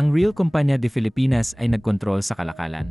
Ang Real Compania de Filipinas ay nagkontrol sa kalakalan.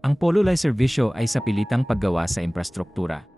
Ang Polo Lay Servicio ay sa pilitang paggawa sa infrastruktura.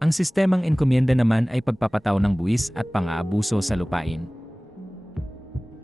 Ang sistemang enkomienda naman ay pagpapataw ng buwis at pang-aabuso sa lupain.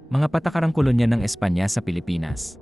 Mga patakarang kolonya ng Espanya sa Pilipinas.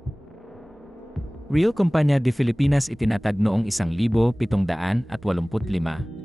Real Compania de Filipinas itinatag noong 1785.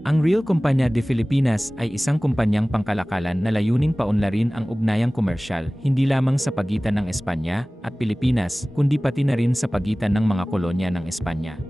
Ang Real Compania de Filipinas ay isang kumpanyang pangkalakalan na layuning paunlarin ang ugnayang komersyal hindi lamang sa pagitan ng Espanya at Pilipinas kundi pati na rin sa pagitan ng mga kolonya ng Espanya.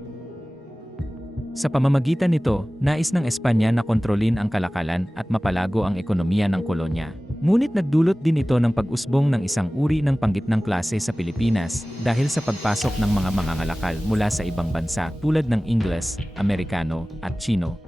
Sa pamamagitan nito, nais ng Espanya na kontrolin ang kalakalan at mapalago ang ekonomiya ng kolonya. Ngunit nagdulot din ito ng pag-usbong ng isang uri ng panggitnang klase sa Pilipinas dahil sa pagpasok ng mga mangangalakal mula sa ibang bansa tulad ng Ingles, Amerikano, at Chino.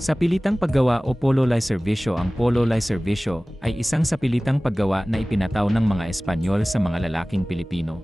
Sa pilitang paggawa o polo lay servisyo ang polo lay servisyo ay isang sapilitang paggawa na ipinataw ng mga Espanyol sa mga lalaking Pilipino.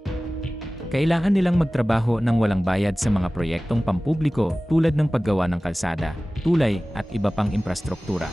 Kailangan nilang magtrabaho ng walang bayad sa mga proyektong pampubliko tulad ng paggawa ng kalsada, tulay at iba pang infrastruktura.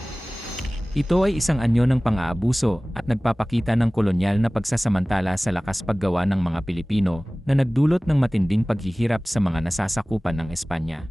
Ito ay isang anyo ng pang-aabuso at nagpapakita ng kolonyal na pagsasamantala sa lakas paggawa ng mga Pilipino na nagdulot ng matinding paghihirap sa mga nasasakupan ng Espanya.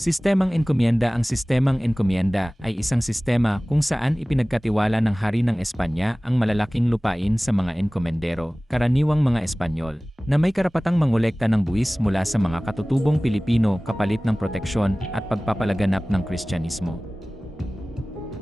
Sistemang enkomienda Ang sistemang enkomienda ay isang sistema kung saan ipinagkatiwala ng hari ng Espanya ang malalaking lupain sa mga enkomendero, karaniwang mga Espanyol, na may karapatang mangolekta ng buwis mula sa mga katutubong Pilipino kapalit ng proteksyon at pagpapalaganap ng Kristyanismo.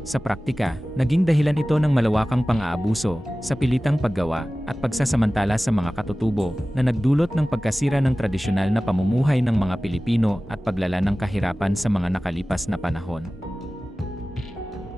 Sa praktika, naging dahilan ito ng malawakang pang-aabuso, sa pilitang paggawa, at pagsasamantala sa mga katutubo na nagdulot ng pagkasira ng tradisyonal na pamumuhay ng mga Pilipino at paglala ng kahirapan sa mga nakalipas na panahon.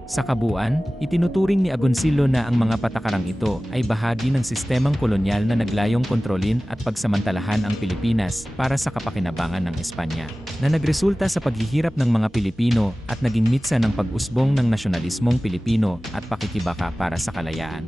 Sa kabuuan, itinuturing ni Agoncillo na ang mga patakarang ito ay bahagi ng sistemang kolonyal na naglayong kontrolin at pagsamantalahan ang Pilipinas para sa kapakinabangan ng Espanya, na nagresulta sa paghihirap ng mga Pilipino at naging mitsa ng pag-usbong ng nasyonalismong Pilipino at pakikibaka para sa kalayaan.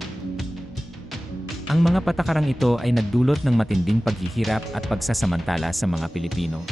Ang mga patakarang ito ay nagdulot ng matinding paghihirap at pagsasamantala sa mga Pilipino.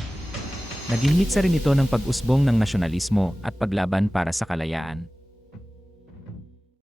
Naging mitsa rin ito ng pag-usbong ng nasyonalismo at paglaban para sa kalayaan.